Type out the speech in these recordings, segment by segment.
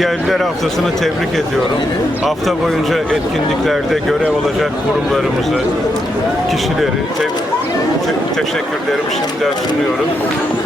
Engelliler Haftası'nı tebrik ediyorum. Hafta boyunca etkinliklerde görev alacak kurumlarımızı, kişileri te- te- teşekkürlerimi şimdiden sunuyorum.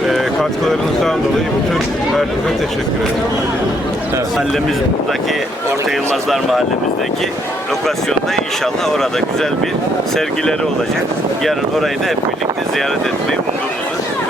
Ee, katkılarınızdan dolayı bütün herkese teşekkür ederim. Mahallemiz buradaki Orta Yılmazlar mahallemizdeki lokasyonda inşallah orada güzel bir sergileri olacak. Yarın orayı da hep birlikte ziyaret etmeyi umduğumuzu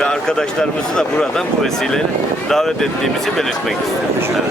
ve arkadaşlarımızı da buradan bu vesileyle davet ettiğimizi belirtmek istiyorum. Evet.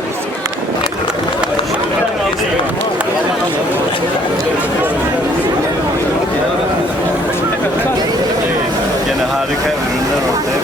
Gene harika ürünler ortaya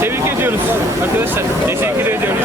Tebrik ediyoruz arkadaşlar. Teşekkür ediyoruz.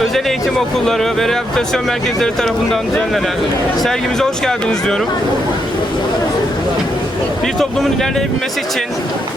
Özel eğitim okulları ve rehabilitasyon merkezleri tarafından düzenlenen sergimize hoş geldiniz diyorum. Bir toplumun ilerleyebilmesi için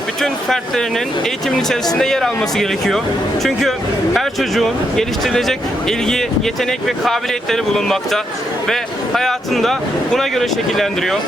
bütün fertlerinin eğitimin içerisinde yer alması gerekiyor. Çünkü her çocuğun geliştirilecek ilgi, yetenek ve kabiliyetleri bulunmakta ve hayatında buna göre şekillendiriyor.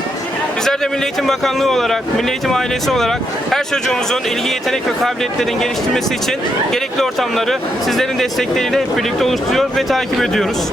Bizler de Milli Eğitim Bakanlığı olarak, Milli Eğitim ailesi olarak her çocuğumuzun ilgi, yetenek ve kabiliyetlerin geliştirmesi için gerekli ortamları sizlerin destekleriyle hep birlikte oluşturuyor ve takip ediyoruz.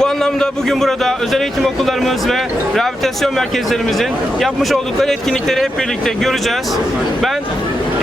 Bu anlamda bugün burada özel eğitim okullarımız ve rehabilitasyon merkezlerimizin yapmış oldukları etkinlikleri hep birlikte göreceğiz. Ben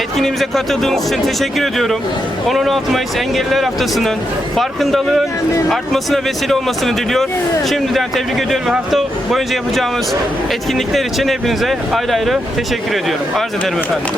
etkinliğimize katıldığınız için teşekkür ediyorum. 10-16 Mayıs Engelliler Haftası'nın farkındalığın artmasına vesile olmasını diliyor. Şimdiden tebrik ediyorum ve hafta boyunca yapacağımız etkinlikler için hepinize ayrı ayrı teşekkür ediyorum. Arz ederim efendim.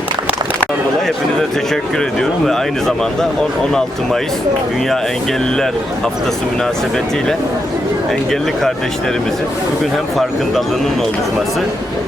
Dolayı hepinize teşekkür ediyorum ve aynı zamanda 10-16 Mayıs Dünya Engelliler Haftası münasebetiyle engelli kardeşlerimizin bugün hem farkındalığının oluşması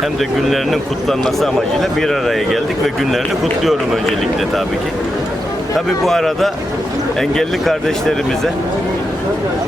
hem de günlerinin kutlanması amacıyla bir araya geldik ve günlerini kutluyorum öncelikle tabii ki. Tabii bu arada engelli kardeşlerimize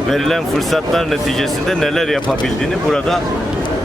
verilen fırsatlar neticesinde neler yapabildiğini burada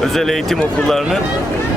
özel eğitim okullarının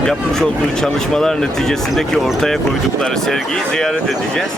yapmış olduğu çalışmalar neticesindeki ortaya koydukları sergiyi ziyaret edeceğiz.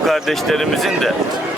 Bu kardeşlerimizin de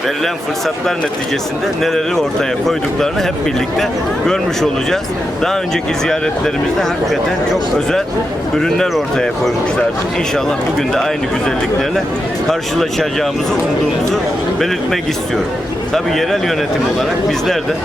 verilen fırsatlar neticesinde neleri ortaya koyduklarını hep birlikte görmüş olacağız. Daha önceki ziyaretlerimizde hakikaten çok özel ürünler ortaya koymuşlardı. İnşallah bugün de aynı güzelliklerle karşılaşacağımızı umduğumuzu belirtmek istiyorum. Tabii yerel yönetim olarak bizler de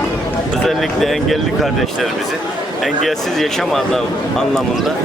özellikle engelli kardeşlerimizi engelsiz yaşam anlam- anlamında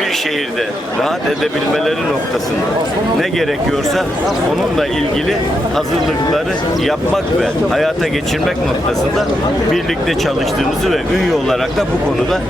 bir şehirde rahat edebilmeleri noktasında ne gerekiyorsa onunla ilgili hazırlıkları yapmak ve hayata geçirmek noktasında birlikte çalıştığımızı ve üye olarak da bu konuda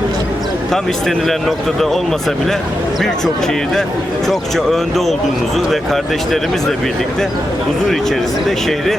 tam istenilen noktada olmasa bile birçok şehirde çokça önde olduğumuzu ve kardeşlerimizle birlikte huzur içerisinde şehri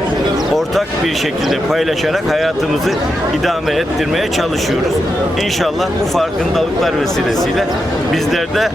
ortak bir şekilde paylaşarak hayatımızı idame ettirmeye çalışıyoruz. İnşallah bu farkındalıklar vesilesiyle bizler de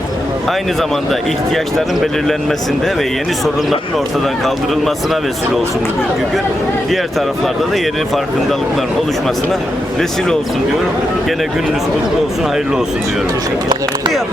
aynı zamanda ihtiyaçların belirlenmesinde ve yeni sorunların ortadan kaldırılmasına vesile olsun bu gün. Diğer taraflarda da yeni farkındalıkların oluşmasına vesile olsun diyorum. Gene gününüz kutlu olsun, hayırlı olsun diyorum. Teşekkür ederim.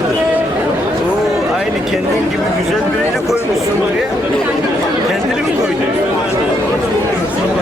Oo, aynı kendin gibi güzel birini koymuşsun oraya. Kendini mi koydun?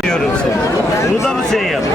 Diyorum sana. Bunu da mı sen yaptın?